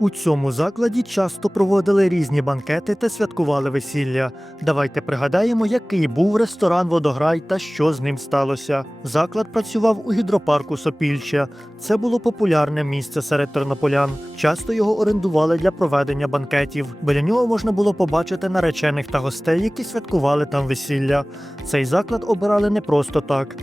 У цьому закладі часто проводили різні банкети та святкували весілля. Давайте пригадаємо, який був ресторан Водограй та що з ним сталося. Заклад працював у гідропарку Сопільча. Це було популярне місце серед тернополян. Часто його орендували для проведення банкетів. Біля нього можна було побачити наречених та гостей, які святкували там весілля. Цей заклад обирали не просто так.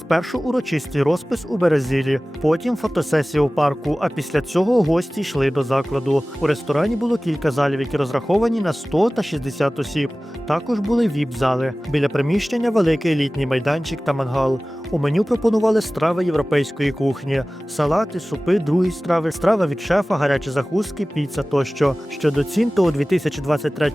Спершу урочистий розпис у березілі, потім фотосесія у парку. А після цього гості йшли до закладу. У ресторані було кілька залів, які розраховані на 100 та 60 осіб. Також були віп-зали. Біля приміщення великий літній майданчик та мангал. У меню пропонували страви європейської кухні: салати, супи, другі страви, страва від шефа, гарячі закуски, піца тощо. Щодо цін, то у 2023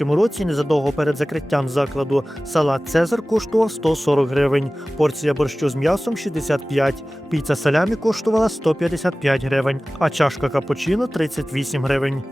році, незадовго перед закриттям закладу, салат Цезар коштував 140 гривень, порція борщу з м'ясом 65, піца салямі коштувала 155 гривень, а чашка капучино 38 гривень.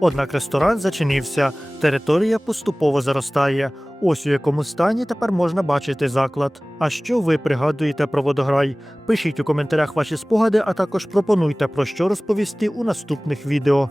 Однак ресторан зачинився, територія поступово заростає. Ось у якому стані тепер можна бачити заклад. А що ви пригадуєте про водограй? Пишіть у коментарях ваші спогади, а також пропонуйте про що розповісти у наступних відео.